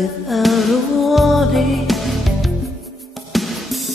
without a warning.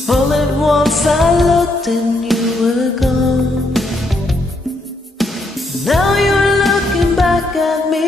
All at once I looked and you were gone. Now you're looking back at me,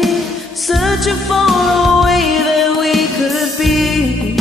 searching for a way that we could be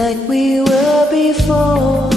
like we were before.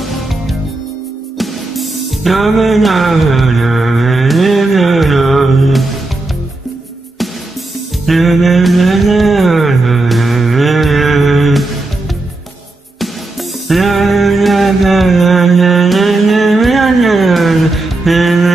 Time was all we had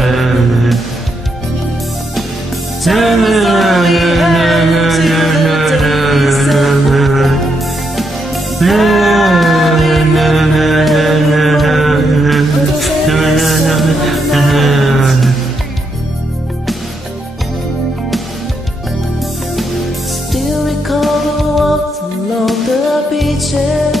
the along the beaches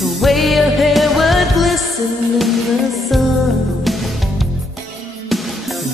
The way your hair would glisten in the sun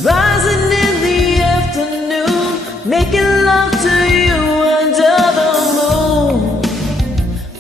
Rising in the afternoon Making love to you under the moon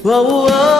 Whoa, whoa, whoa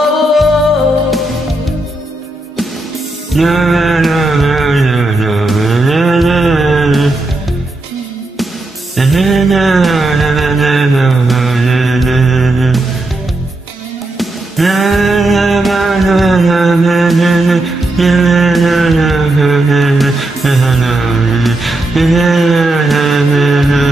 Time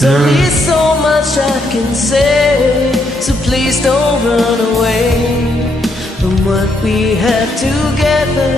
There's so much I can say, so please don't run away from what we have together.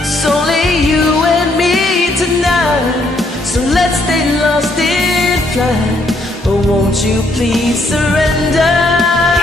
It's only you and me tonight, so let's stay lost in flight. Or won't you please surrender?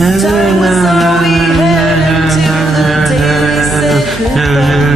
Time was all we had until the day we said goodbye.